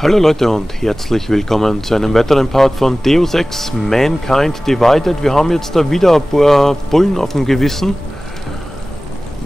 Hallo Leute und herzlich willkommen zu einem weiteren Part von Deus Ex Mankind Divided. Wir haben jetzt da wieder ein paar Bullen auf dem Gewissen,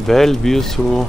weil wir so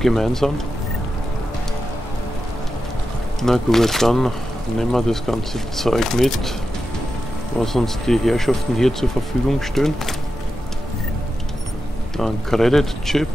gemeinsam. Na gut, dann nehmen wir das ganze Zeug mit, was uns die Herrschaften hier zur Verfügung stellen. Ein Credit Chip.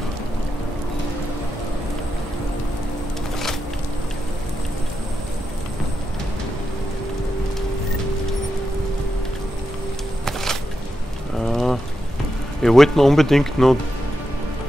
Wir wollten unbedingt noch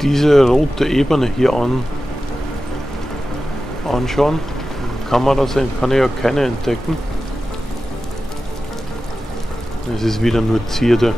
diese rote Ebene hier an, anschauen. Man das, kann ich ja keine entdecken. Es ist wieder nur Zierde.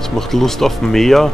Es macht Lust auf mehr.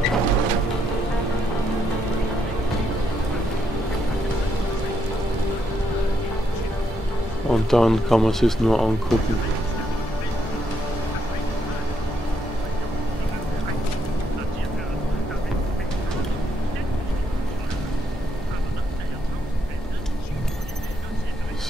Und dann kann man es nur angucken.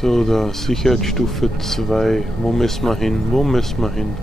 So, da Sicherheitsstufe 2. Wo müssen wir hin? Wo müssen wir hin?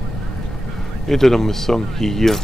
Ich würde mal sagen, hier.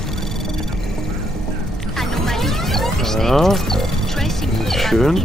Ja, das ist schön.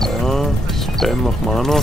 Ja, Spam machen wir auch noch.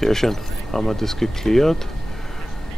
Sehr schön. Haben wir das geklärt.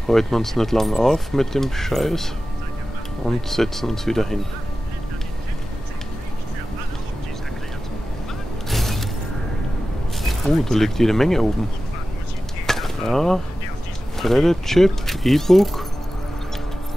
Halten wir uns nicht lang auf mit dem Scheiß und setzen uns wieder hin. Oh, da liegt jede Menge oben. Ja. Credit Chip, E-Book.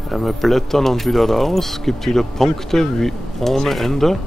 Einmal blättern und wieder raus. Gibt wieder Punkte wie ohne Ende.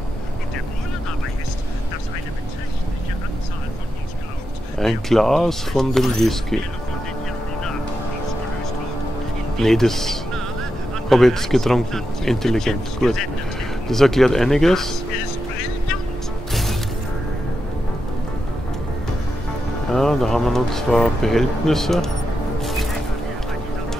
Ein Glas von dem Whisky. Ne, das habe ich jetzt getrunken. Intelligent, gut. Das erklärt einiges. Da haben wir noch zwei Behältnisse.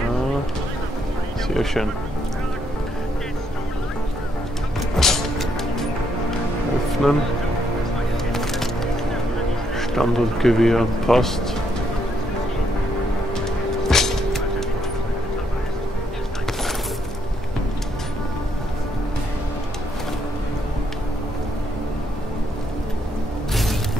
Ja, sehr schön. Öffnen. Standardgewehr passt.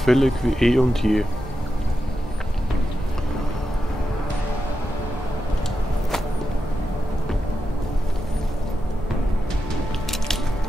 Unauffällig wie eh und je.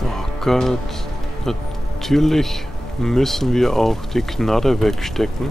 Oh Gott, natürlich müssen wir auch die Knarre wegstecken.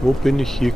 Wo bin ich hier?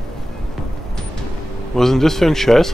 Was ist denn das für ein Scheiß?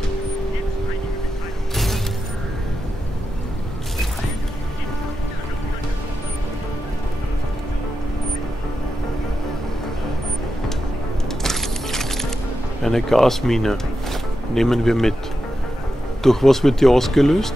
Eine Gasmine. Nehmen wir mit. Durch was wird die ausgelöst?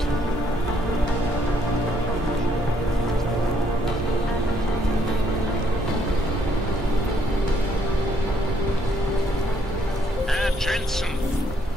Herr Jensen,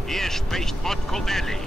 hier spricht Botkovelli.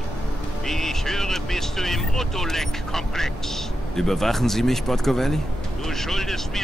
Wie ich höre, bist du im Otolek-Komplex. Überwachen Sie mich, schuldest mir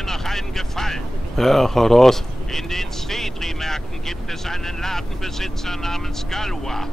noch einen Gefallen. Ja, heraus. In den Svedri-Märkten gibt es einen Ladenbesitzer namens Galua.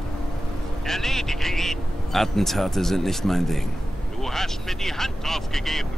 Erledige ihn. Attentate sind nicht mein Ding. Du hast mir die Hand drauf gegeben.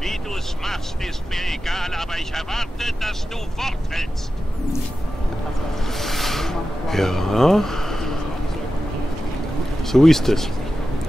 Wie du es machst, ist mir egal, aber ich erwarte, dass du Wort hältst. Ja. So ist es.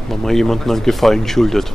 Wenn man jemanden einen Gefallen schuldet.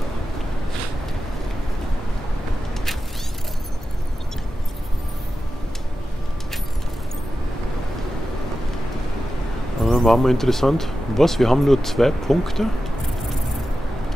war mal interessant. Was? Wir haben nur zwei Punkte?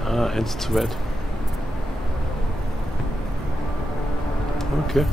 Ah, eins zu weit. Okay.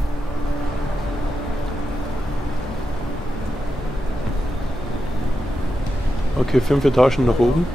Okay, fünf Etagen nach oben.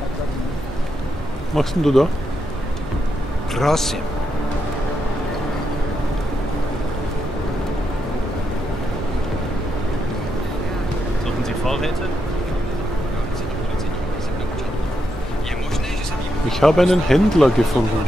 Machst denn du da? Prosim. Suchen Sie Vorräte? Ich habe einen Händler gefunden.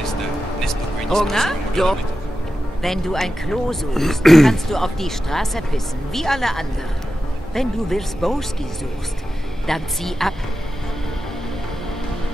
Hunger? Jo. Wenn du ein Klo suchst, kannst du auf die Straße pissen, wie alle anderen. Wenn du Wirsbowski suchst, dann zieh ab.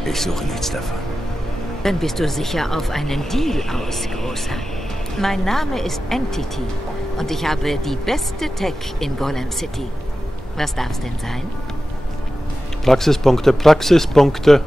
Ich suche nichts davon. Dann bist du sicher auf einen Deal aus, Großer. Mein Name ist Entity und ich habe die beste Tech in Golem City. Was darf's denn sein? Praxispunkte, Praxispunkte.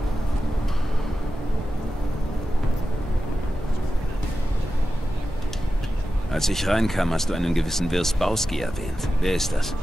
Als ich reinkam, hast du einen gewissen Wirsbowski erwähnt. Wer ist das?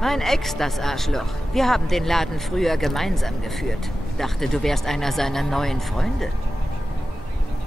Mein Ex, das Arschloch. Wir haben den Laden früher gemeinsam geführt. Dachte, du wärst einer seiner neuen Freunde.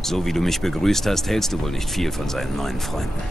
So wie du mich begrüßt hast, hältst du wohl nicht viel von seinen neuen Freunden.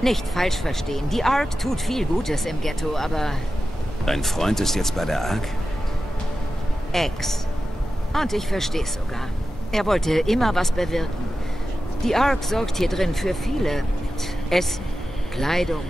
Nicht falsch verstehen, die Ark tut viel Gutes im Ghetto, aber Dein Freund ist jetzt bei der ARK? Ex. Und ich versteh's sogar. Er wollte immer was bewirken. Die Ark sorgt hier drin für viele. Mit Essen, Kleidung.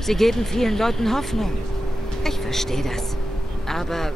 Sie geben vielen Leuten Hoffnung. Ich verstehe das. Aber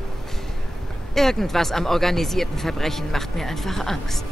irgendwas am organisierten Verbrechen macht mir einfach Angst.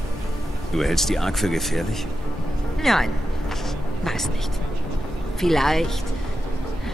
Du hältst die ARK für gefährlich? Nein, weiß nicht. Vielleicht.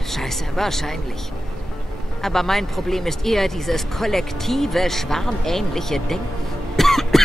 Scheiße, wahrscheinlich. Aber mein Problem ist eher dieses kollektive, schwarmähnliche Denken.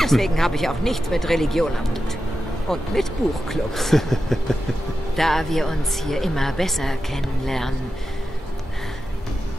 Deswegen habe ich auch nichts mit Religion am Hut. Und mit Buchclubs. da wir uns hier immer besser kennenlernen,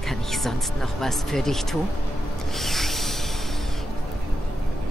kann ich sonst noch was für dich tun?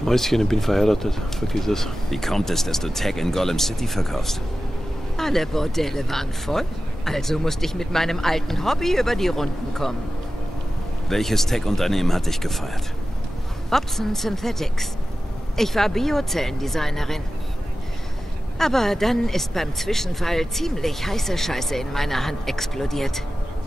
Mäuschen, ich bin verheiratet. Vergiss es. Wie kommt es, dass du Tech in Golem City verkaufst? Alle Bordelle waren voll. Also musste ich mit meinem alten Hobby über die Runden kommen. Welches Tech-Unternehmen hat dich gefeuert? Hobson Synthetics. Ich war Biozellendesignerin. Aber dann ist beim Zwischenfall ziemlich heiße Scheiße in meiner Hand explodiert.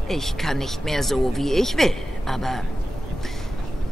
Ich kann nicht mehr so, wie ich will, aber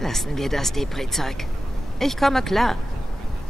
lassen wir das Depri-Zeug. Ich komme klar.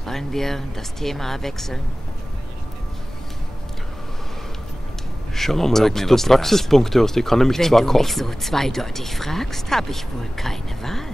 Wollen wir das Thema wechseln? Schauen wir mal, Zeig ob mir, du Praxispunkte hast. Ich kann nämlich Wenn zwei du mich kaufen. so zweideutig fragst, habe ich wohl keine Wahl.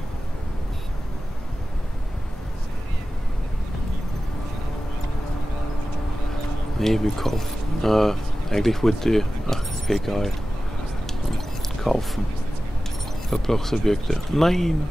Nee, wir kaufen. Äh, eigentlich wollte. Ach, egal. Kaufen. Verbrauchsobjekte. Nein!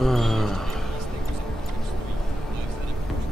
Ah.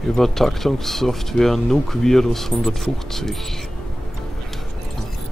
Übertaktungssoftware Nuke Virus 150.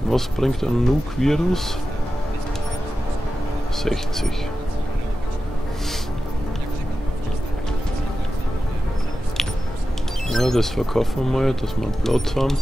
Was bringt ein Nuke Virus? 60. Ja, das verkaufen wir mal, dass wir Platz haben.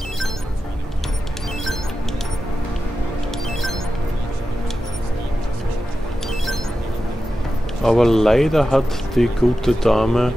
Aber leider hat die gute Dame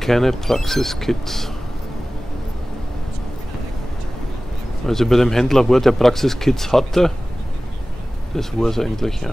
keine Praxiskits. Also bei dem Händler, wo der Praxiskits hatte, das war es eigentlich, ja.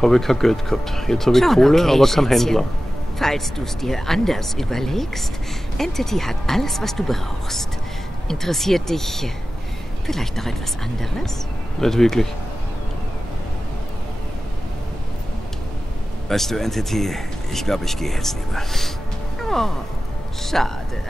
Habe ich kein Geld gehabt. Jetzt habe ich Schon Kohle, okay, aber kein. Händler. Falls du es dir anders überlegst, Entity hat alles, was du brauchst. Interessiert dich äh, vielleicht noch etwas anderes? Nicht wirklich. Weißt du, Entity, ich glaube, ich gehe jetzt lieber. Oh, schade.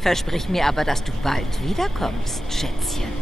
Versprich mir aber, dass du bald wiederkommst, Schätzchen.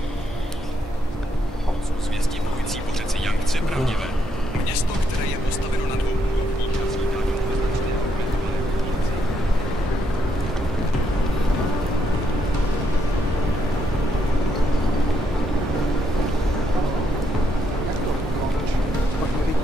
Miasto, które je postawiono na dwóch.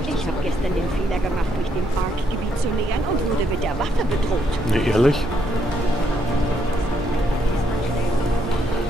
Ich habe gestern den Fehler gemacht, mich dem Ark-Gebiet zu nähern und wurde mit der Waffe bedroht. Ne, ehrlich?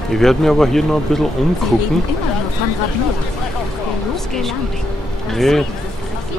Ich werde mir aber hier noch ein bisschen umgucken. immer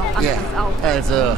Anfangs auch. Also,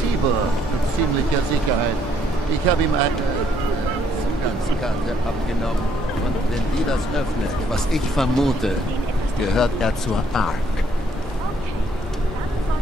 Tibor, ziemlicher Sicherheit. Ich habe ihm eine Zugangskarte abgenommen. Und wenn die das öffnet, was ich vermute, gehört er zur ARK.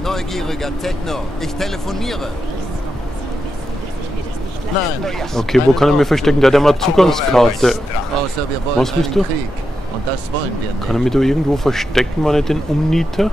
Neugieriger Techno, ich telefoniere. Nein. Okay, wo kann ich mich verstecken? Der hat ja mal Zugangskarte. Außer wir wollen Was willst einen du? Krieg. Und das wollen wir nicht. Kann ich mich da irgendwo verstecken, wenn ich den umniete?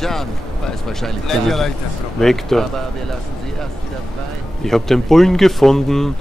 Jean, weiß wahrscheinlich gar. Weg da. Aber wir lassen sie erst wieder frei. Ich habe den Bullen gefunden.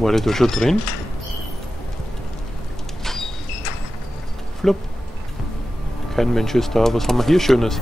War der da schon drin? Flupp. Kein Mensch ist da. Was haben wir hier Schönes?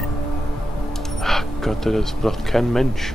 Ach Gott, das braucht kein Mensch.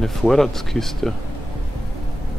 Eine Vorratskiste.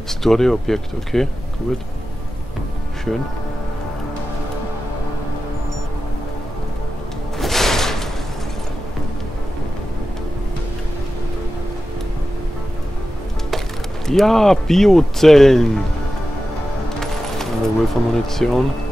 Story-Objekt, okay, gut. Schön. Ja, Biozellen. Eine Wolfer-Munition.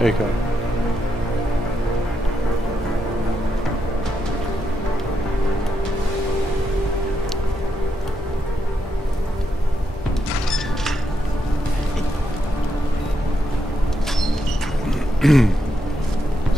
Egal.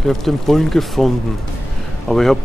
Ich habe den Bullen gefunden. Aber ich habe...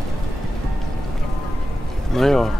Naja.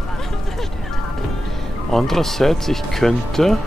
Andererseits, ich könnte...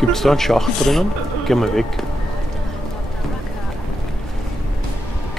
Gibt es da einen Schacht drinnen? Geh mal weg.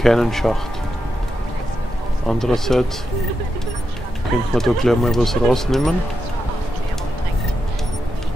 Keinen Schacht. Andererseits könnte man da gleich mal was rausnehmen.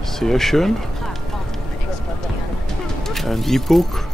Sehr schön. Ein E-Book.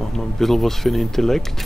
Machen wir ein bisschen was für den Intellekt.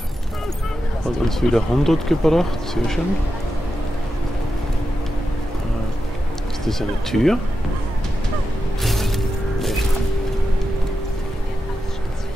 Hat uns wieder 100 gebracht. Sehr schön. Äh, Ist das eine Tür?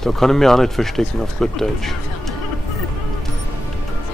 Da kann ich mich auch nicht verstecken auf gut Deutsch. Sicher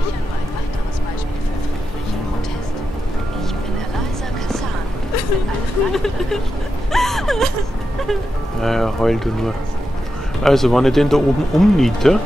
nur ein weiteres Beispiel für friedlichen Protest. Ich bin Eliza Kassan. Naja, heul du nur. Also, wenn ich den da oben umniete.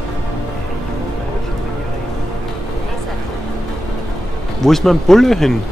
Wo ist mein Bulle hin?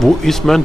Wo ist mein...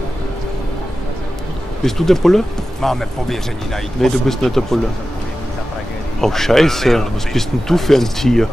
Bist du der Bulle? Máme pověření najít Nee, du bist nicht der Bulle. Oh, scheiße. Was bist denn du für ein Tier?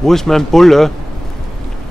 Wo ist mein Bulle?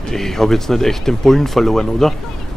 Ich habe jetzt nicht echt den Bullen verloren, oder?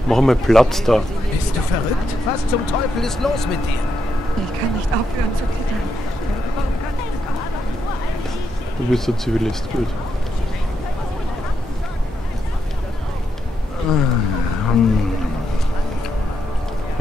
Mach mal Platz da. Bist du verrückt? Was zum Teufel ist los mit dir? Ich kann nicht aufhören zu ich Du bist ein Zivilist, gut.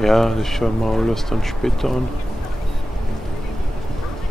Ja, das schauen wir alles dann später an.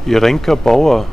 Irenka Bauer.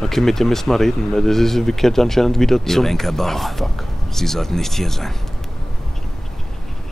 Okay, mit dem müssen wir reden, weil das ist wie gehört anscheinend wieder zum... Irenka Bauer. Fuck. Sie sollten nicht hier sein.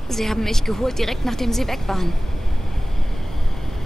Sie haben mich geholt direkt nachdem Sie weg waren.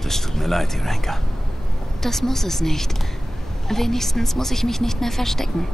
Das tut mir leid, Irenka. Das muss es nicht. Wenigstens muss ich mich nicht mehr verstecken.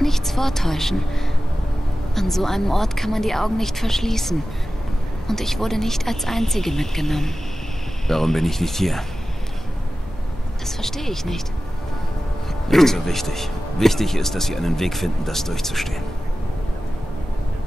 Nichts vortäuschen. An so einem Ort kann man die Augen nicht verschließen. Und ich wurde nicht als Einzige mitgenommen. Warum bin ich nicht hier? Das verstehe ich nicht. Nicht so wichtig. Wichtig ist, dass Sie einen Weg finden, das durchzustehen.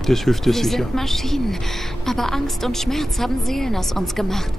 Das hilft dir Wir sicher. sind Maschinen, aber Angst und Schmerz haben Seelen aus uns gemacht.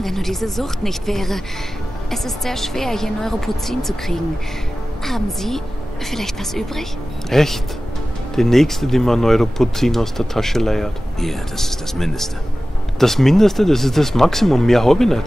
Wenn nur diese Sucht nicht wäre. Es ist sehr schwer, hier Neuropozin zu kriegen. Haben Sie vielleicht was übrig? Echt? Die nächste, die man Neuropozin aus der Tasche leiert. Hier, das ist das Mindeste. Das Mindeste, das ist das Maximum. Mehr habe ich nicht.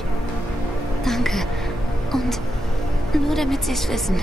Danke. Es wissen,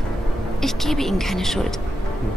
ich gebe Ihnen keine Schuld.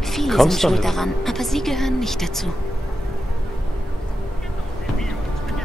Viele Kannst sind schuld daran, aber Sie gehören nicht dazu.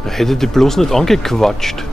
Da hätte die bloß nicht angequatscht.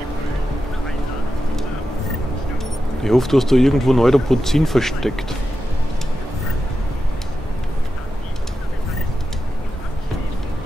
Ich hoffe, du hast da irgendwo Neuropozin versteckt.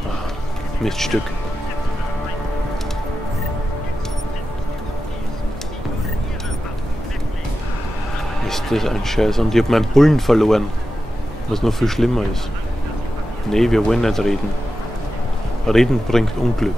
Ah, Miststück. Das ein Scheiß. Und ich habe meinen Bullen verloren. Was noch viel schlimmer ist. Nee, wir wollen nicht reden. Reden bringt Unglück.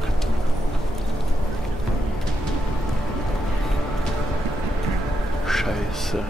Scheiße.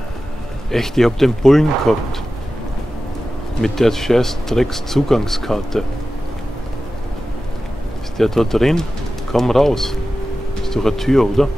Echt, ich hab den Bullen gehabt. Mit der scheiß Drecks Zugangskarte. Ist der da drin? Komm raus. Ist doch eine Tür, oder?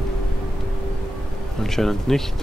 Anscheinend nicht.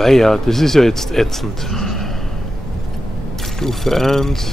Weia, das ist ja jetzt ätzend. Stufe 1. 1.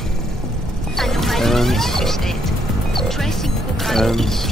1. 1.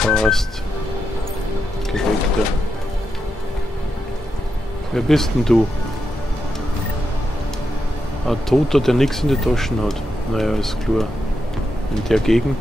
Passt. Geregte. Wer bist denn du? Ein Toter, der nichts in die Taschen hat. Naja, ist klar. In der Gegend.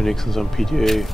Wenigstens am PDA.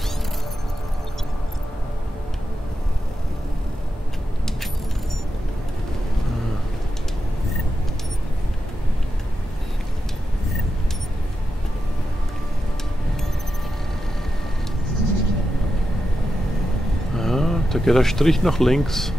Da geht der Strich nach links.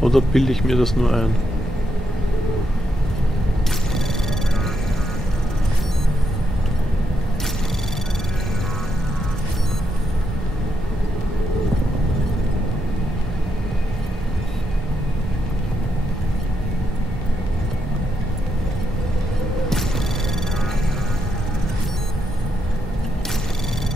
Oder bilde ich mir das nur ein?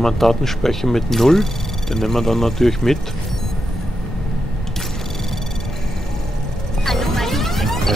Wir einen Datenspeicher mit 0. Den nehmen wir dann natürlich mit.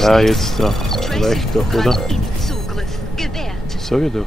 Ja, jetzt da. Reicht doch, oder? Sag ich doch. Äh.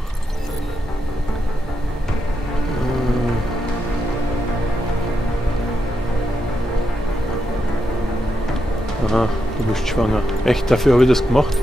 Aha, du bist schwanger. Echt, dafür habe ich das gemacht?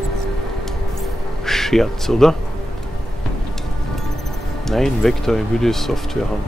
Scherz, oder? Nein, da, ich will die Software haben.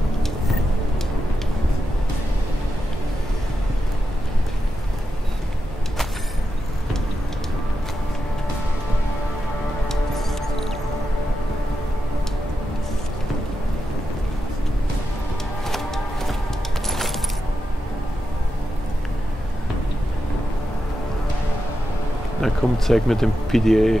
Na komm, zeig mir den PDA.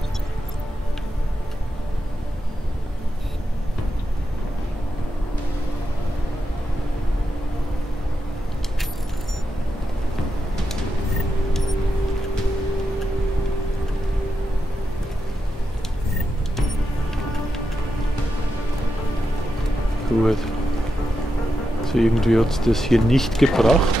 Irgendwie hat es das hier nicht gebracht.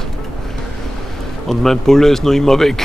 Und mein Bulle ist noch immer weg.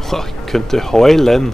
Ich könnte heulen.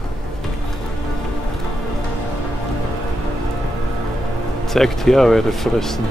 Zeigt her eure Fressen.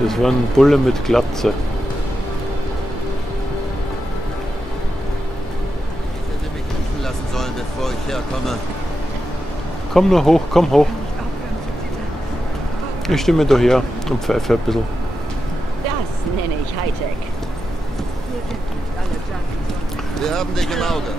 Das war ein Bulle mit Glatze. Komm nur hoch, komm hoch. Ich stimme da her und pfeife ein bisschen. Das nenne ich Hightech. Wir haben dich im Auge.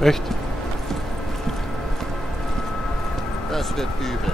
Echt? Das wird übel.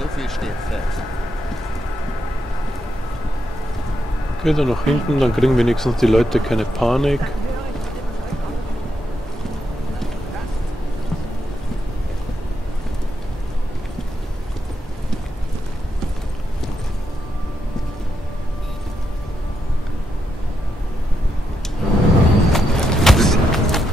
So viel steht fest. Geht er nach hinten, dann kriegen wenigstens die Leute keine Panik.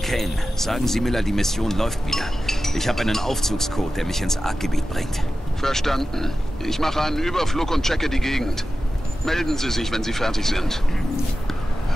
Chief sagen Sie Miller, die Mission läuft wieder. Ich habe einen Aufzugscode, der mich ins Arkgebiet bringt. Verstanden. Ich mache einen Überflug und checke die Gegend. Melden Sie sich, wenn Sie fertig sind.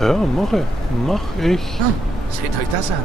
Ja, mache. Mach ich. Hm. Seht euch das an.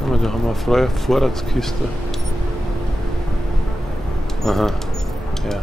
Da haben wir eine freie Vorratskiste. Aha. Ja.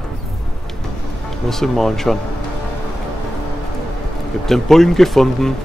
Muss ich mal anschauen. Ich habe den Bullen gefunden.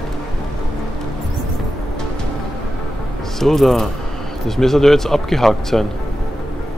So, da. Das müsste ja jetzt abgehakt sein.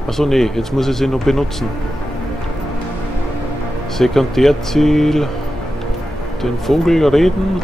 Achso, nee, jetzt muss ich sie noch benutzen. Sekundärziel. Den Vogel reden.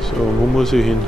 So, wo muss ich hin?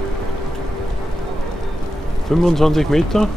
25 Meter?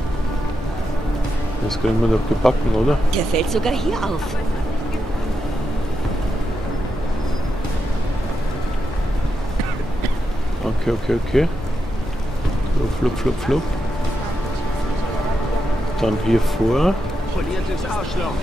Das kriegen wir doch gebacken, oder? Der fällt sogar hier auf. Okay, okay, okay. So, flup, flup, flup. Dann hier vor. Poliertes Arschloch.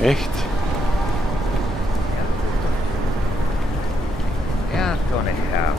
Echt? Ja, Tone Herr.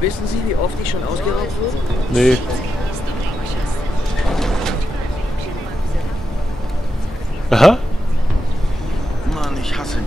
Wissen Sie, wie oft ich schon ausgeraubt wurde? Nee. Aha, Mann, ich hasse.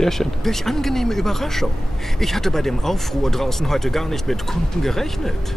Sehr schön. Welch angenehme Überraschung. Ich hatte bei dem Aufruhr draußen heute gar nicht mit Kunden gerechnet.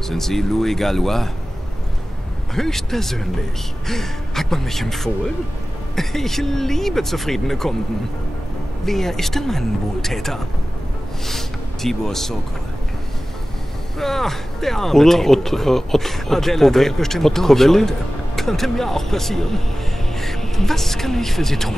Sind Sie Louis Gallois? Höchstpersönlich. Hat man mich empfohlen? Ich liebe zufriedene Kunden. Wer ist denn mein Wohltäter? Tibor Sokol. Ah, der arme Oder Tibor. Ott, Ott, Ott, Adela Pove- dreht bestimmt Ott durch Covelli? heute. Könnte mir auch passieren. Was kann ich für Sie tun?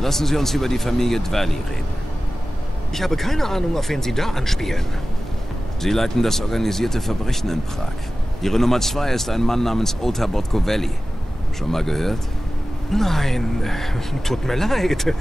Lassen Sie uns über die Familie Dvali reden. Ich habe keine Ahnung, auf wen Sie da anspielen. Sie leiten das organisierte Verbrechen in Prag. Ihre Nummer zwei ist ein Mann namens Ota Botkovelli. Schon mal gehört? Nein, äh, tut mir leid.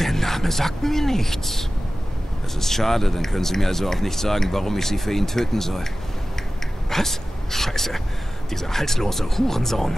Der Name sagt mir nichts. Das ist schade, dann können Sie mir also auch nicht sagen, warum ich Sie für ihn töten soll. Was? Scheiße. Dieser halslose Hurensohn.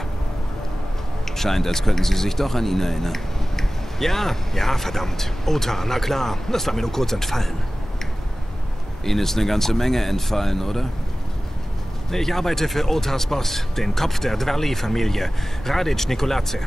Scheint, als könnten Sie sich doch an ihn erinnern. Ja, ja, verdammt. Ota, na klar. Das war mir nur kurz entfallen. Ihnen ist eine ganze Menge entfallen, oder? Ich arbeite für Otas Boss, den Kopf der Dverli-Familie, Radic Nikolaze.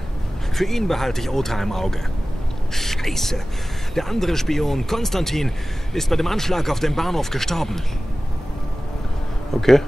Für ihn behalte ich Ota im Auge. Scheiße. Der andere Spion, Konstantin, ist bei dem Anschlag auf dem Bahnhof gestorben. Okay.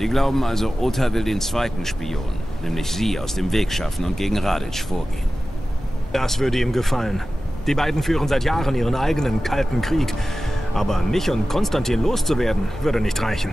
Sie glauben also, Ota will den zweiten Spion, nämlich Sie, aus dem Weg schaffen und gegen Radic vorgehen. Das würde ihm gefallen. Die beiden führen seit Jahren ihren eigenen kalten Krieg. Aber mich und Konstantin loszuwerden, würde nicht reichen.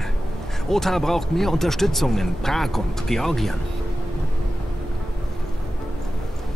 Ota braucht mehr Unterstützung in Prag und Georgien.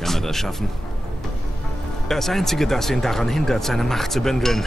Kann er das schaffen? Das Einzige, das ihn daran hindert, seine Macht zu bündeln,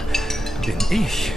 bin ich.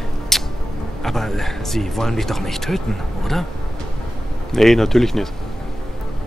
Aber Sie wollen mich doch nicht töten, oder? Nee, natürlich nicht.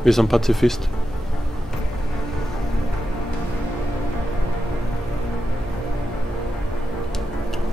Wir sind Pazifist.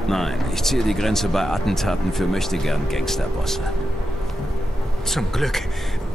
Nein, ich ziehe die Grenze bei Attentaten für möchtegern Gangsterbosse. Zum Glück.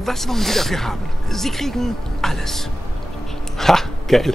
Was wollen Sie dafür haben? Sie kriegen alles. Ha, geil.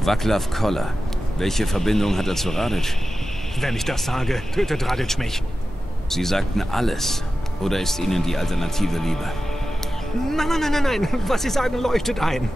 Vaclav Koller. Welche Verbindung hat er zu Radic? Wenn ich das sage, tötet Radic mich. Sie sagten alles. Oder ist Ihnen die Alternative lieber? Nein, nein, nein, nein, nein. Was Sie sagen, leuchtet ein.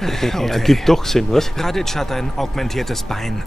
Ergibt doch Sinn, was? Radic hat ein augmentiertes Bein.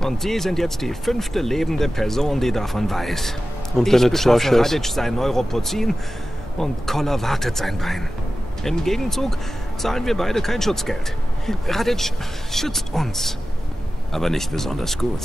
Und Sie sind jetzt die fünfte lebende Person, die davon weiß. Und ich beschaffe. Radic sein Neuropozin und Koller wartet sein Bein. Im Gegenzug zahlen wir beide kein Schutzgeld. Radic schützt uns. Aber nicht besonders gut.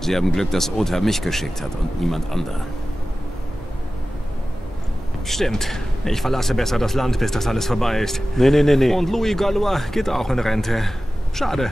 Sie haben Glück, dass Ota mich geschickt hat und niemand anderen. Stimmt. Ich verlasse besser das Land, bis das alles vorbei ist. Nee, nee, nee, nee. Und Louis Gallois geht auch in Rente. Schade.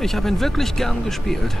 Ich habe ihn wirklich gern gespielt.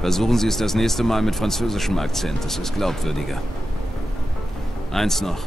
Versuchen Sie es das nächste Mal mit französischem Akzent. Das ist glaubwürdiger. Eins noch.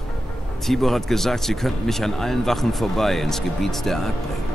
Tibor hat gesagt, Sie könnten mich an allen Wachen vorbei ins Gebiet der Ark bringen.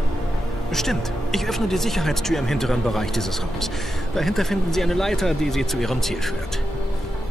Stimmt. Ich öffne die Sicherheitstür im hinteren Bereich dieses Raums. Dahinter finden Sie eine Leiter, die Sie zu Ihrem Ziel führt.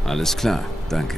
Alles klar, danke.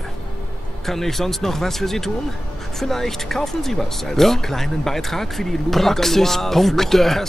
Kann ich sonst noch was für Sie tun? Vielleicht kaufen Sie was als Ja. kleinen Beitrag für die Praxispunkte.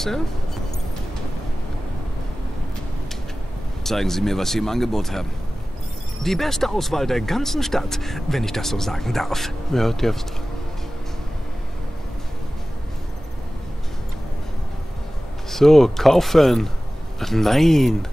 Zeigen Sie mir, was Sie im Angebot haben. Die beste Auswahl der ganzen Stadt, wenn ich das so sagen darf. Ja, darfst du. So, kaufen. Nein.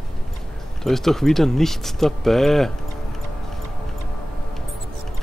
Da ist doch wieder nichts dabei.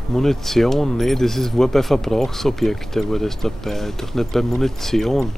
Munition, nee, das ist, war bei Verbrauchsobjekte war das dabei, doch nicht bei Munition.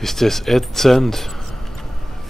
Ist das ätzend.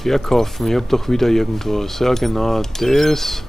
Verkaufen, ich hab doch wieder irgendwas. Ja genau, das.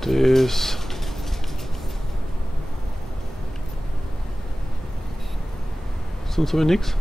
Das. Sonst habe ich nichts.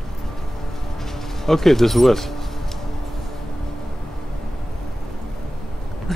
Okay, das war's.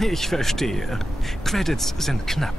Ich verstehe. Credits sind knapp.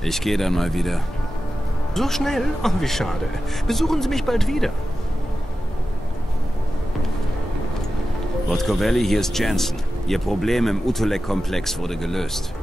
Ich gehe dann mal wieder. So schnell? Oh, wie schade. Besuchen Sie mich bald wieder. Valley, hier ist Jansen. Ihr Problem im Utulek-Komplex wurde gelöst.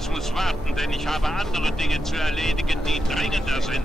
Das muss warten, denn ich habe andere Dinge zu erledigen, die dringender sind.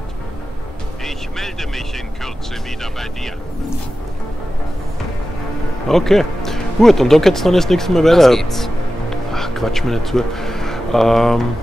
Ich melde mich in Kürze wieder bei dir. Okay. Gut, und da geht's dann das nächste Mal weiter. Ach, quatsch mir nicht zu. Ähm,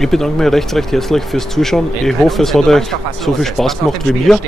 ich bedanke mich recht, recht herzlich fürs Zuschauen. Ich hoffe, es hat euch so viel Spaß gemacht wie mir.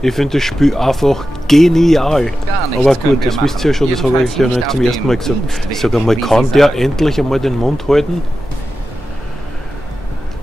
Ich finde das Spiel einfach genial. Aber gut, das wisst ihr ja schon, das habe ich ja nicht zum ersten Mal gesagt. Sag einmal, kann der endlich einmal den Mund halten?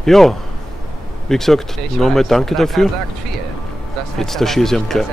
Ja, wie gesagt, nochmal danke dafür. Jetzt da schieße ich am gleich.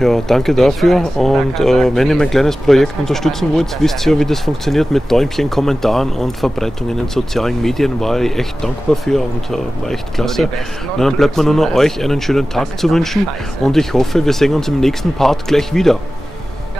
Ja, danke dafür und äh, wenn ihr mein kleines Projekt unterstützen wollt, wisst ihr ja, wie das funktioniert mit Däumchen, Kommentaren und Verbreitung in den sozialen Medien, war ich echt dankbar für und äh, war echt klasse. Na, dann bleibt mir nur noch euch einen schönen Tag zu wünschen und ich hoffe, wir sehen uns im nächsten Part gleich wieder.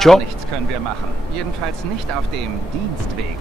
Ciao! Nichts können wir machen. Jedenfalls nicht auf dem Dienstweg.